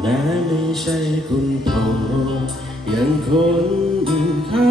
แม้ไม่ใช่คุณพ่อยังคนอื่นเขา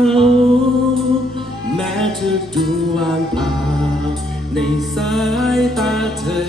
แม้จะดูว่างเปล่าในสายตาเธอ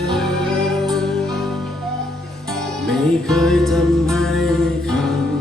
ไม่เคยทำให้ค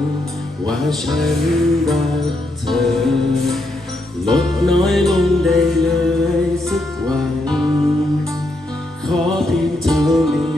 ำว่าฉันรักเธอ ลดน้อยลงได้เลยสักวัน ขอเพียงเธอ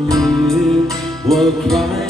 ไม่ลืมว่าใคร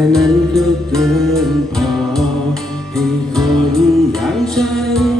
ค่นั้นก็เกินพอให้คนอย่างฉัน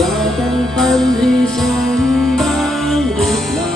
จะแบ่งปันให้ฉันบ้างหรือเปล่า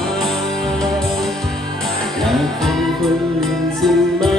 แค่คนคนหนึ่งซึ่งไม่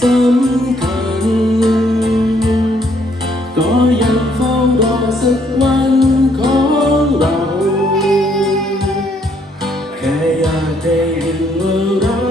สำคัญ ก็ยังเฝ้ารอสักวันของเรา แค่อยากได้ยินว่าเรัก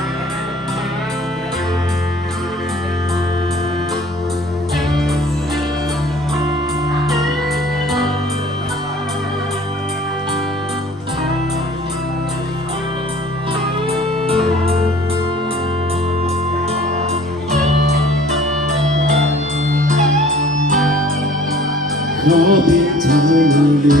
ขอเพียงเธอม่ลื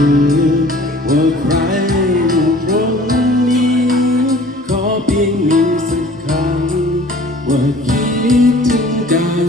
มว่าใครอยู่ตรงนี้ ขอเพียงมีสักคำว่าคิดถึงกัน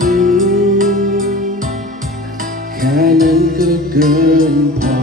แค่นั้นก็เกินพอ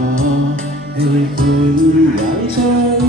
ให้คนอย่างฉัน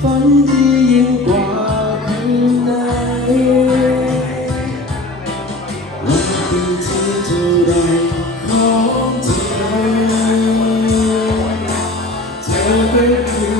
ฝันที่ยิ่งกว่าคืนไหนว่าเป็นที่เท่าไร แม้เพีย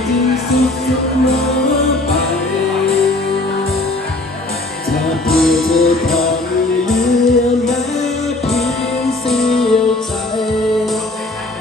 งเสียวใจ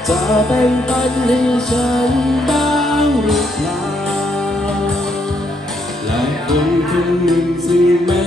จะแบ่งปันให้ฉันบ้างหรือเปล่าและคนคนหนึ่งซึ่งไม่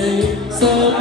สำ